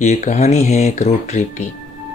ये कहानी है एक रोड ट्रिप की,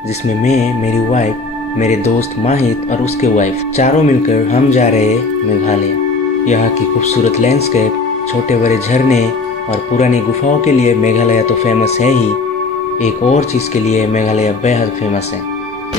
जिसमें मैं, मेरी वाइफ मेरे दोस्त माहित और उसके वाइफ चारों मिलकर हम जा रहे हैं मेघालय। यहाँ की खूबसूरत लैंडस्केप छोटे बड़े झरने और पुरानी गुफाओं के लिए मेघालय तो फ़ेमस है ही। एक और चीज़ के लिए मेघालय बेहद फ़ेमस है,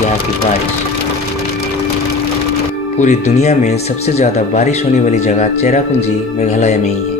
यहाँ की बारिश। पूरी दुनिया में सबसे ज़्यादा बारिश होने वाली जगह चेरापूंजी मेघालय में ही है।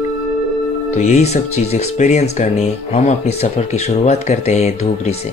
तो यही सब चीज़ एक्सपीरियंस करने हम अपनी सफ़र की शुरुआत करते हैं धूबरी से।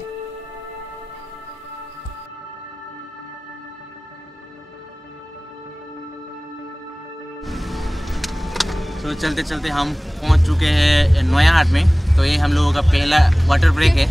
तो चलते चलते हम पहुँच चुके हैं नोया हाट में। तो ये हम लोगों का पहला वाटर ब्रेक है।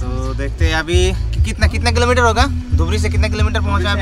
तो देखते हैं अभी कि कितना कितना किलोमीटर होगा? धुबरी से कितना किलोमीटर पहुँचा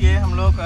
ये हम लोग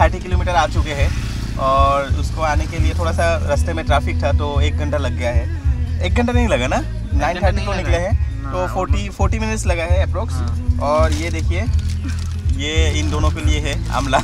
थर्टी किलोमीटर आ चुके हैं। और उसको आने के लिए थोड़ा सा रास्ते में ट्रैफ़िक था तो एक घंटा लग गया है। एक घंटा नहीं लगा ना? नाइन थर्टी को निकले हैं। तो फोर्टी फोर्टी मिनट्स लगा है अप्रोक्स हाँ। और ये देखिए ये इन दोनों के लिए है आमला।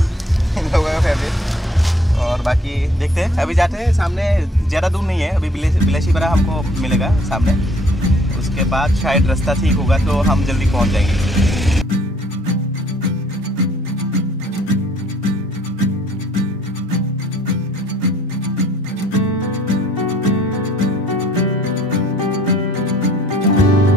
इन लोगों का फेवरेट और बाकी देखते हैं। अभी जाते हैं सामने ज़्यादा दूर नहीं है। अभी बिले- बिलेशी बड़ा हमको मिलेगा सामने। उसके बाद शायद रास्ता ठीक होगा तो हम जल्दी पहुँच जाएँगे।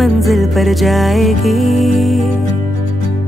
मंजिल पर जाएगी।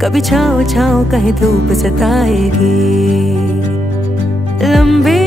कभी छाँव छाओ कहीं धूप सताएगी। लंबी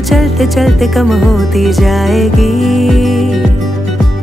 चलते चलते कम होती जाएगी।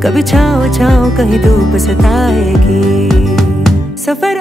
कभी छाँव छाओ कहीं धूप सताएगी। सफ़र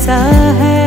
सा है।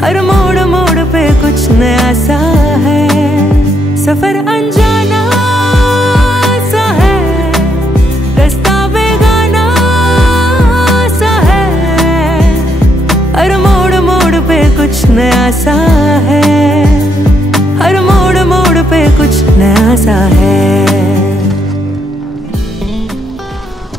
हर मोड़ मोड़ पे कुछ नया सा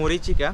मोरीची का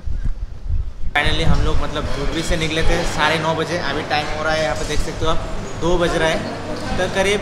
फाइनली हम लोग मतलब धुबरी से निकले थे, साढ़े नौ बजे। अभी टाइम हो रहा है, यहाँ पे देख सकते हो आप, दो बज रहा है। तो करीब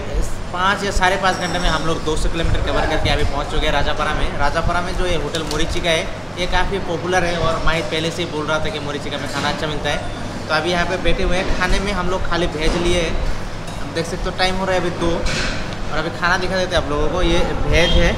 पाँच या साढ़े पाँच घंटे में हम लोग 200 किलोमीटर कवर करके अभी पहुँच चुके हैं राजापारा में। राजापारा में जो ये होटल मोरीची का है, ये काफ़ी पॉपुलर है और माहित पहले से ही बोल रहा था कि मोरीची का में खाना अच्छा मिलता है। तो अभी यहाँ पे बैठे हुए हैं, खाने में हम लोग खाली भेज लिए हैं। देख सकते हो टाइम हो रहा है अभी दो। और अभी खाना दिखा देते हैं आप लोगों को, ये भेज है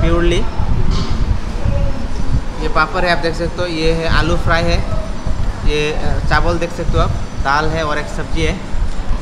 प्योरली ये पापड़ है आप देख सकते हो ये है आलू फ्राई है ये चावल देख सकते हो आप दाल है और एक सब्ज़ी है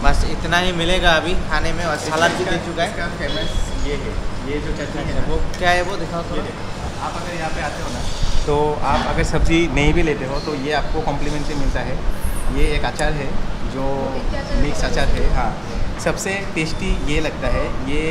बस इतना ही मिलेगा अभी खाने में और सलाद भी दे चुका है। इसका फ़ेमस ये है ये जो चटनी है। वो क्या है वो दिखाओ तो आप अगर यहाँ पे आते हो ना तो आप अगर सब्ज़ी नहीं भी लेते हो तो ये आपको कॉम्प्लीमेंट्री मिलता है। ये एक अचार है जो मिक्स अचार है हाँ। सबसे टेस्टी ये लगता है ये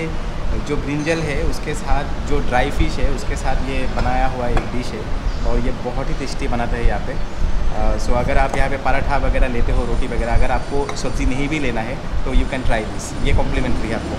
जो ब्रिंजल है उसके साथ जो ड्राई फ़िश है उसके साथ ये बनाया हुआ एक डिश है और ये बहुत ही टेस्टी बनाता है यहाँ पे। सो अगर आप यहाँ पे पराठा वगैरह लेते हो रोटी वगैरह अगर आपको सब्ज़ी नहीं भी लेना है तो यू कैन ट्राई दिस ये कॉम्प्लीमेंट्री है आपको।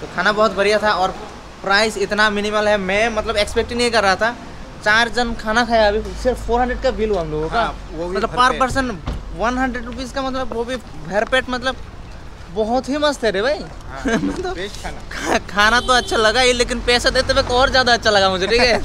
तो खाना बहुत बढ़िया था और प्राइस इतना मिनिमल है। मैं मतलब एक्सपेक्ट ही नहीं कर रहा था। चार जन खाना खाया अभी सिर्फ़ फोर हंड्रेड का बिल हुआ हम लोगों का। हाँ, वो भी मतलब पर पर्सन वन हंड्रेड रुपीज़ का मतलब वो भी भर पेट मतलब बहुत ही मस्त है रे भाई। मतलब बेस्ट खाना। खाना तो अच्छा लगा ही लेकिन पैसा देते वक्त और ज़्यादा अच्छा लगा मुझे ठीक है?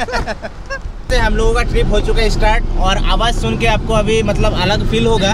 तो हम लोगों का ट्रिप हो चुका है स्टार्ट और आवाज़ सुन के आपको अभी मतलब अलग फील होगा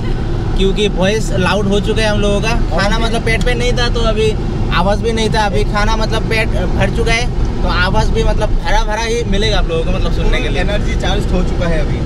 क्योंकि वॉइस लाउड हो चुका है हम लोगों का। खाना मतलब पेट पे नहीं था तो अभी आवाज़ भी नहीं था अभी खाना मतलब पेट भर चुका है तो आवाज़ भी मतलब भरा भरा ही मिलेगा आप लोगों को मतलब सुनने के लिए। एनर्जी चार्ज हो चुका है अभी।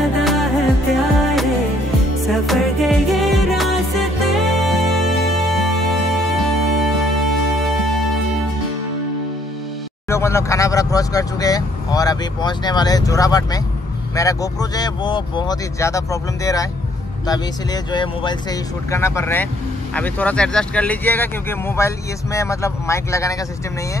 पहुँचने वाले हैं जोराबाट में। मेरा गोप्रो जो है, वो बहुत ही ज़्यादा प्रॉब्लम दे रहा है। तो अभी इसीलिए जो है मोबाइल से ही शूट करना पड़ रहा है। अभी थोड़ा सा एडजस्ट कर लीजिएगा, क्योंकि मोबाइल इसमें मतलब माइक लगाने का सिस्टम नहीं है।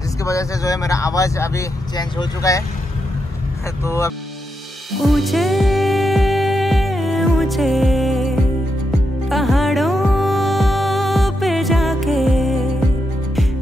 जिसकी वजह से जो है, मेरा आवाज़ अभी चेंज हो चुका है। तो अब ऊँचे ऊँचे पहाड़ों पे जाके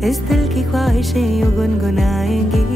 इस दिल की ख्वाहिशें गुनगुनाएँगी।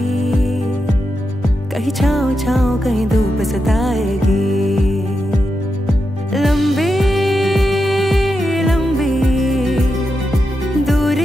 छाँव कहीं धूप सताएगी। दूरी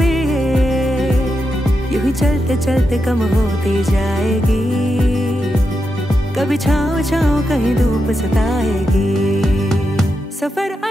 ही। चलते चलते कम होती जाएगी। कभी छाओ छाओ कहीं धूप सताएगी। सफ़र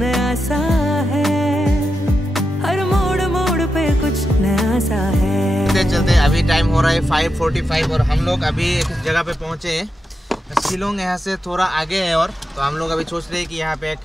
नया सा है। हर मोड़ मोड़ पे कुछ नया सा है। चलते चलते, अभी टाइम हो रहा है फाइव फोर्टी फाइव और हम लोग अभी एक जगह पे पहुँचे हैं। शिलोंग यहाँ से थोड़ा आगे है और तो हम लोग अभी सोच रहे हैं कि यहाँ पे एक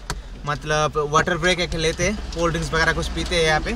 मतलब वाटर ब्रेक एक लेते हैं कोल्ड ड्रिंक्स वगैरह कुछ पीते हैं यहाँ पे।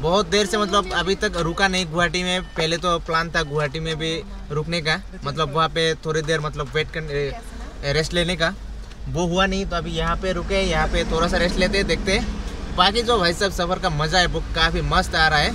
बहुत देर से मतलब अभी तक रुका नहीं गुवाहाटी में, पहले तो प्लान था गुवाहाटी में भी रुकने का मतलब वहाँ पे थोड़ी देर मतलब वेट कर रेस्ट लेने का। वो हुआ नहीं तो अभी यहाँ पे रुके, यहाँ पे थोड़ा सा रेस्ट लेते, देखते। बाकी जो भाई साहब सफ़र का मज़ा है, वो काफ़ी मस्त आ रहा है।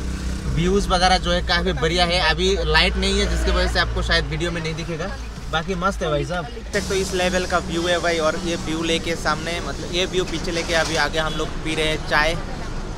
व्यूज़ वगैरह जो है काफ़ी बढ़िया है। अभी लाइट नहीं है, जिसकी वजह से आपको शायद वीडियो में नहीं दिखेगा। बाकी मस्त है भाई साहब। तक तो इस लेवल का व्यू है भाई, और ये व्यू लेके सामने मतलब ये व्यू पीछे लेके अभी आगे हम लोग पी रहे हैं चाय।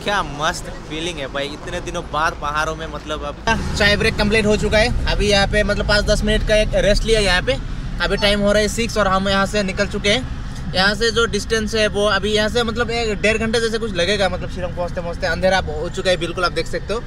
क्या मस्त फीलिंग है भाई, इतने दिनों बाद पहाड़ों में मतलब अब चाय ब्रेक कंप्लीट हो चुका है। अभी यहाँ पे मतलब पाँच दस मिनट का एक रेस्ट लिया यहाँ पे। अभी टाइम हो रहा है सिक्स और हम यहाँ से निकल चुके हैं। यहाँ से जो डिस्टेंस है वो अभी यहाँ से मतलब एक डेढ़ घंटे जैसे कुछ लगेगा मतलब शिलोंग पहुँचते पहुँचते अंधेरा हो चुका है, बिल्कुल आप देख सकते हो।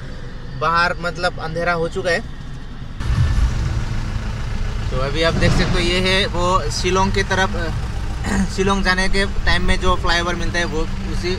बाहर मतलब अंधेरा हो चुका है। तो अभी आप देख सकते हो, ये है वो शिलोंग की तरफ़ शिलोंग जाने के टाइम में जो फ्लाईओवर मिलता है, वो उसी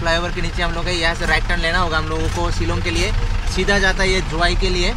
फ्लाईओवर के नीचे हम लोग यहाँ से राइट टर्न लेना होगा हम लोगों को शिलोंग के लिए। सीधा जाता है ये जुआई के लिए।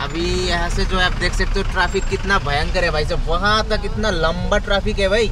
अभी यहाँ से जो आप देख सकते हो ट्रैफ़िक कितना भयंकर है भाई साहब। वहाँ तक इतना लंबा ट्रैफ़िक है भाई।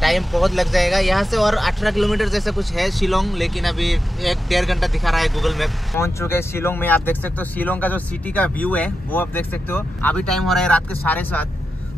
टाइम बहुत लग जाएगा। यहाँ से और 18 किलोमीटर जैसा कुछ है शिलोंग, लेकिन अभी एक डेढ़ घंटा दिखा रहा है गूगल मैप पहुँच चुके हैं शिलोंग में, आप देख सकते हो। शिलोंग का जो सिटी का व्यू है, वो आप देख सकते हो। अभी टाइम हो रहा है रात के साढ़े सात।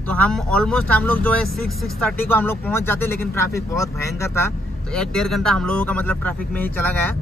तो हम ऑलमोस्ट हम लोग जो है सिक्स सिक्स थर्टी को हम लोग पहुँच जाते लेकिन ट्रैफ़िक बहुत भयंकर था। तो एक डेढ़ घंटा हम लोगों का मतलब ट्रैफ़िक में ही चला गया।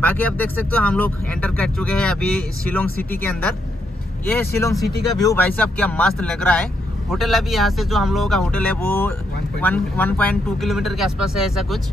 बाकी आप देख सकते हो, हम लोग एंटर कर चुके हैं अभी शिलोंग सिटी के अंदर। ये है शिलोंग सिटी का व्यू भाई साहब, क्या मस्त लग रहा है। होटल अभी यहाँ से जो हम लोगों का होटल है वो one one point two kilometre. के आसपास है ऐसा कुछ।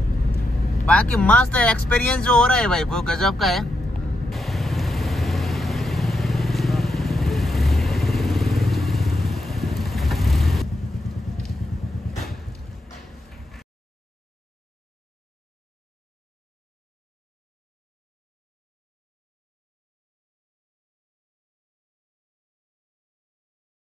बाकी मस्त है एक्सपीरियंस जो हो रहा है भाई वो गजब का है।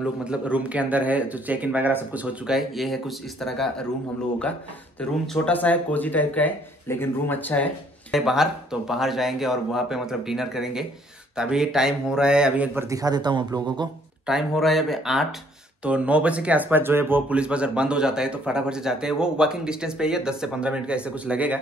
हम लोग मतलब रूम के अंदर है, जो चेक इन वगैरह सब कुछ हो चुका है, ये है कुछ इस तरह का रूम हम लोगों का। तो रूम छोटा सा है कोजी टाइप का है, लेकिन रूम अच्छा है। बाहर तो बाहर जाएँगे और वहाँ पे मतलब डिनर करेंगे। तो अभी टाइम हो रहा है, अभी एक बार दिखा देता हूँ आप लोगों को। टाइम हो रहा है अभी आठ तो नौ बजे के आसपास जो है वो पुलिस बाज़ार बंद हो जाता है तो फटाफट से जाते हैं। वो वॉकिंग डिस्टेंस पे ही है, दस से पंद्रह मिनट का ऐसे कुछ लगेगा।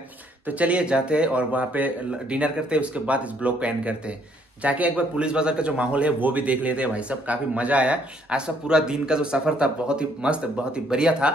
तो चलिए जाते हैं और वहाँ पे डिनर करते हैं, उसके बाद इस ब्लॉग को एंड करते हैं। जाके एक बार पुलिस बाज़ार का जो माहौल है, वो भी देख लेते हैं भाई साहब। काफ़ी मज़ा आया। आज का पूरा दिन का जो सफ़र था, बहुत ही मस्त, बहुत ही बढ़िया था।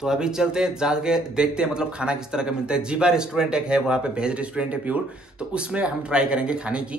तो अभी चलते हैं, जाके देखते हैं मतलब खाना किस तरह का मिलता है। जीबा रेस्टोरेंट एक है, वहाँ पे वेज रेस्टोरेंट है प्योर तो उसमें हम ट्राई करेंगे खाने की।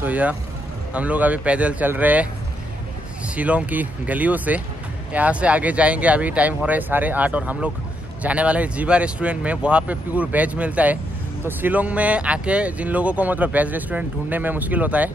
तो यह हम लोग अभी पैदल चल रहे हैं शिलोंग की गलियों से। यहाँ से आगे जाएँगे, अभी टाइम हो रहा है साढ़े आठ और हम लोग जाने वाले हैं जीवा रेस्टोरेंट में। वहाँ पे प्योर वेज मिलता है। तो शिलोंग में आके जिन लोगों को मतलब वेज रेस्टोरेंट ढूँढने में मुश्किल होता है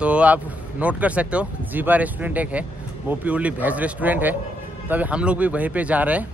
तो आप नोट कर सकते हो जीबा रेस्टोरेंट एक है, वो प्योरली वेज रेस्टोरेंट है। तो अभी हम लोग भी वहीं पे जा रहे हैं।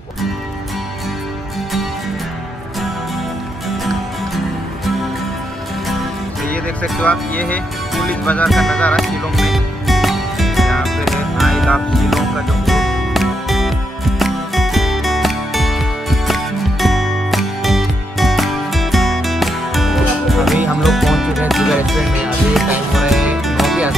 तो ये देख सकते हो आप, ये है पुलिस बाज़ार का नज़ारा शिलोंग में।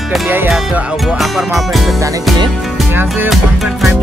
सब्सक्राइब कर लिया यहाँ तो से वो अपर माउंटेन तक जाने के लिए? यहाँ से वन पॉइंट फाइव